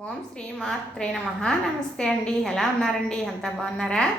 ఓం శ్రీ మాత్రే నమ. నమస్తే అండి. ఎలా ఉన్నారండి? అంతా బాగున్నారా?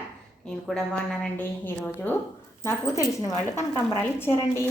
నేను కూడా బాగున్నానండి. ఈరోజు నాకు తెలిసిన వాళ్ళు కనకాంబరాలు ఇచ్చారండి.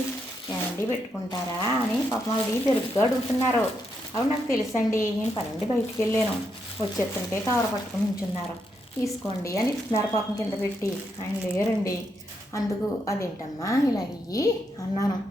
ఏమండి పెట్టుకుంటారా అని పాపం అది పెరుగుగా అడుగుతున్నారు. అవి నాకు తెలుసండి. నేను పనండి బయటికి వెళ్ళాను. వచ్చేస్తుంటే కవర్ పట్టుకుని ఉంచున్నారు తీసుకోండి అని ఇస్తున్నారు పాపం కింద పెట్టి. ఆయన లేరండి. అందుకు అదేంటమ్మా ఇలా ఇయ్యి అన్నాను.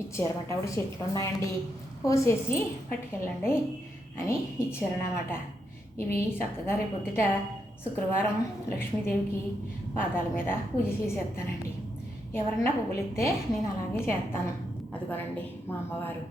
ఇచ్చారన్నమాట. అప్పుడు చెట్లు ఉన్నాయండి కోసేసి పట్టుకెళ్ళండి. అని ఇచ్చారన్నమాట. ఇవి చక్కగా రేపొద్దుట శుక్రవారం లక్ష్మీదేవికి పాదాల మీద పూజ చేసేస్తానండి. ఎవరన్నా పువ్వులు ఇస్తే నేను అలాగే చేస్తాను. అదిగోనండి మా అమ్మవారు.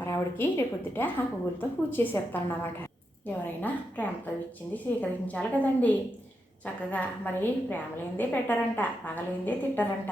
మరి ఆవిడకి రేపొద్దుట ఆ పువ్వులతో పూజ చేసేస్తాను అన్నమాట ఎవరైనా ప్రేమతో ఇచ్చింది స్వీకరించాలి కదండి. చక్కగా మరి ప్రేమ లేనిదే పెట్టారంట పగలేందే తిట్టారంట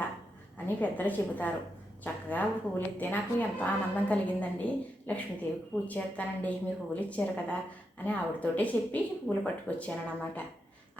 అని పెద్దలు చెబుతారు. చక్కగా పువ్వులు ఇస్తే నాకు ఎంతో ఆనందం కలిగిందండి. లక్ష్మీదేవికి పూజ చేస్తానండి. మీరు పువ్వులు ఇచ్చారు కదా అని ఆవిడతోటే చెప్పి పువ్వులు పట్టుకొచ్చానమాట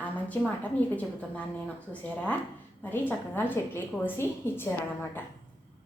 ఆ మంచి మాట మీకు చెబుతున్నాను నేను. చూసారా? మరి చక్కగా చెట్లు కోసి ఇచ్చారనమాట